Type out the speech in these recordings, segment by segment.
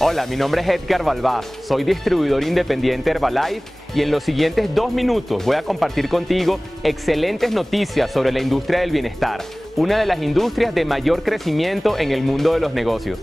Hola, mi nombre es Edgar Balbás, soy distribuidor independiente Herbalife y en los siguientes dos minutos voy a compartir contigo excelentes noticias sobre la industria del bienestar, una de las industrias de mayor crecimiento en el mundo de los negocios.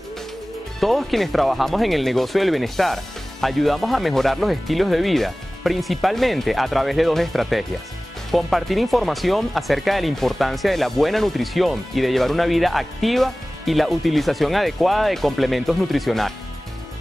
Todos quienes trabajamos en el negocio del bienestar ayudamos a mejorar los estilos de vida, principalmente a través de dos estrategias. Compartir información acerca de la importancia de la buena nutrición y de llevar una vida activa y la utilización adecuada de complementos nutricionales.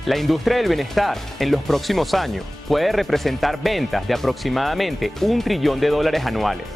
La industria del bienestar en los próximos años puede representar ventas de aproximadamente un trillón de dólares anuales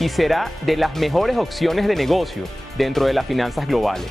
y será de las mejores opciones de negocio dentro de las finanzas globales.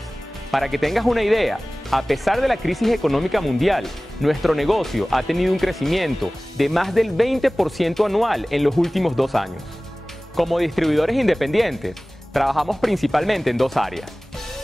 Para que tengas una idea, a pesar de la crisis económica mundial, nuestro negocio ha tenido un crecimiento de más del 20% anual en los últimos dos años. Como distribuidores independientes, trabajamos principalmente en dos áreas.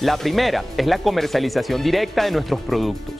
La primera es la comercialización directa de nuestros productos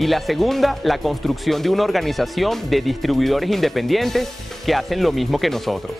y la segunda, la construcción de una organización de distribuidores independientes que hacen lo mismo que nosotros.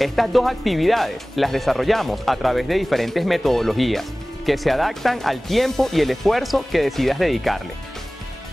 Estas dos actividades las desarrollamos a través de diferentes metodologías que se adaptan al tiempo y el esfuerzo que decidas dedicarle.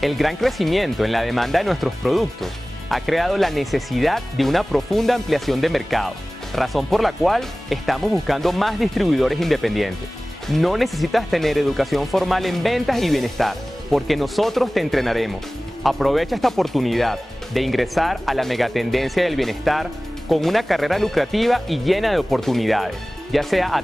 El gran crecimiento en la demanda de nuestros productos ha creado la necesidad de una profunda ampliación de mercado, razón por la cual estamos buscando más distribuidores independientes. No necesitas tener educación formal en ventas y bienestar porque nosotros te entrenaremos. Aprovecha esta oportunidad de ingresar a la megatendencia del bienestar con una carrera lucrativa y llena de oportunidades, ya sea a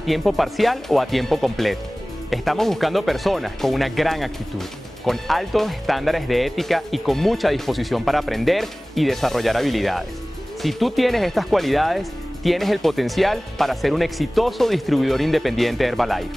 tiempo parcial o a tiempo completo. Estamos buscando personas con una gran actitud, con altos estándares de ética y con mucha disposición para aprender y desarrollar habilidades. Si tú tienes estas cualidades, tienes el potencial para ser un exitoso distribuidor independiente de Herbalife.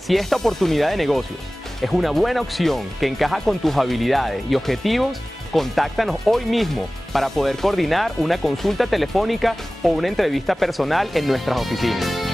Si esta oportunidad de negocios es una buena opción que encaja con tus habilidades y objetivos, contáctanos hoy mismo para poder coordinar una consulta telefónica o una entrevista personal en nuestras oficinas.